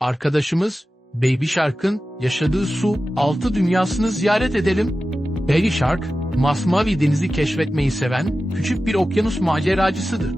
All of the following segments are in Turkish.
Arkadaşımız Baby Shark'ın yaşadığı su altı dünyasını ziyaret edelim. Baby Shark, masmavi denizi keşfetmeyi seven küçük bir okyanus maceracısıdır.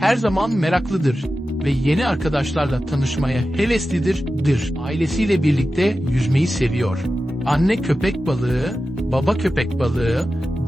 Her zaman meraklıdır ve yeni arkadaşlarla tanışmaya heveslidir. Dır. Ailesiyle birlikte yüzmeyi seviyor. Anne köpek balığı, baba köpek balığı,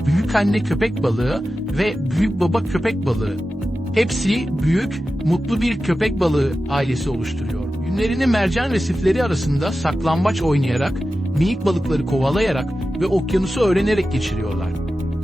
büyük anne köpek balığı ve büyük baba köpek balığı. Hepsi büyük, mutlu bir köpek balığı ailesi oluşturuyor. Günlerini mercan resifleri arasında saklambaç oynayarak, minik balıkları kovalayarak ve okyanusu öğrenerek geçiriyorlar.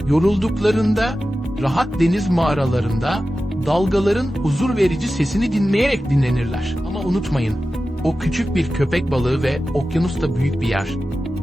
Yorulduklarında rahat deniz mağaralarında dalgaların huzur verici sesini dinleyerek dinlenirler. Ama unutmayın, o küçük bir köpek balığı ve okyanus da büyük bir yer.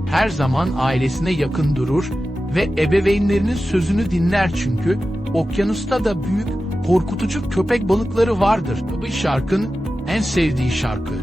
Her zaman ailesine yakın durur ve ebeveynlerinin sözünü dinler çünkü okyanusta da büyük korkutucu köpek balıkları vardır. Baby Shark'ın en sevdiği şarkı.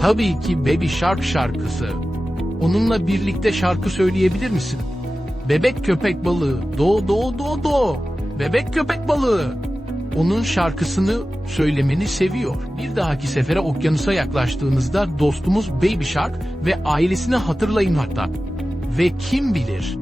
Tabii ki Baby Shark şarkısı. Onunla birlikte şarkı söyleyebilir misin? Bebek köpek balığı, do do do do. Bebek köpek balığı. Onun şarkısını söylemeni seviyor. Bir dahaki sefere okyanusa yaklaştığınızda dostumuz Baby Shark ve ailesini hatırlayın hatta. Ve kim bilir,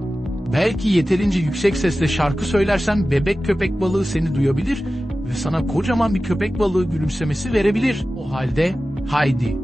belki yeterince yüksek sesle şarkı söylersen bebek köpek balığı seni duyabilir ve sana kocaman bir köpek balığı gülümsemesi verebilir. O halde haydi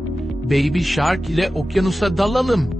Baby Shark ile okyanusa dalalım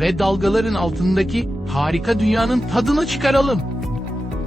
ve dalgaların altındaki harika dünyanın tadını çıkaralım.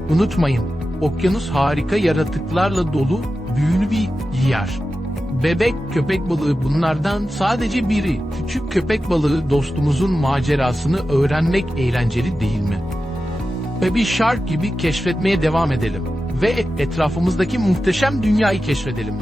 Unutmayın, okyanus harika yaratıklarla dolu büyülü bir yer. Bebek köpek balığı bunlardan sadece biri. Küçük köpek balığı dostumuzun macerasını öğrenmek eğlenceli değil mi? Baby Shark gibi keşfetmeye devam edelim ve etrafımızdaki muhteşem dünyayı keşfedelim.